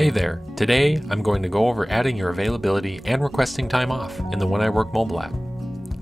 Hey there, today I'm going to go over adding your availability and requesting time off in the When I Work mobile app.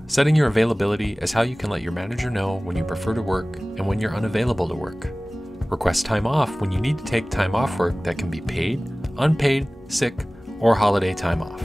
Setting your availability is how you can let your manager know when you prefer to work and when you're unavailable to work. Request time off when you need to take time off work that can be paid, unpaid, sick, or holiday time off.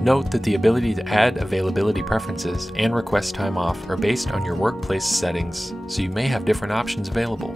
Note that the ability to add availability preferences and request time off are based on your workplace settings, so you may have different options available.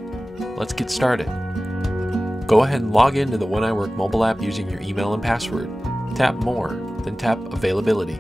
Let's get started. Go ahead and log into the When I Work mobile app using your email and password. Tap More, then tap Availability.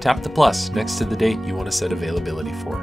Tap the plus next to the date you want to set availability for.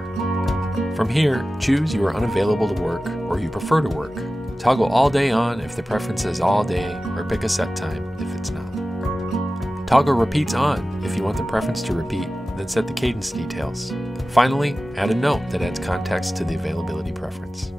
From here, choose you are unavailable to work or you prefer to work. Toggle all day on if the preference is all day or pick a set time if it's not. Toggle repeats on if you want the preference to repeat, then set the cadence details. Finally, add a note that adds context to the availability preference.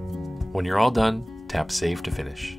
When you're all done, tap Save to finish.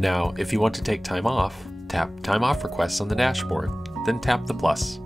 Now, if you want to take time off, tap Time Off Requests on the dashboard, then tap the plus.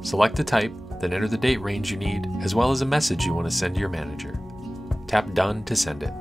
Select a type, then enter the date range you need, as well as a message you want to send to your manager. Tap Done to send it.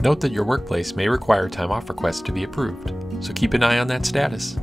Note that your workplace may require time off requests to be approved, so keep an eye on that status.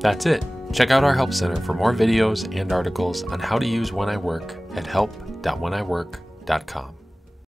That's it. Check out our Help Center for more videos and articles on how to use When I Work at help.wheniwork.com www.thebrainfeed.com.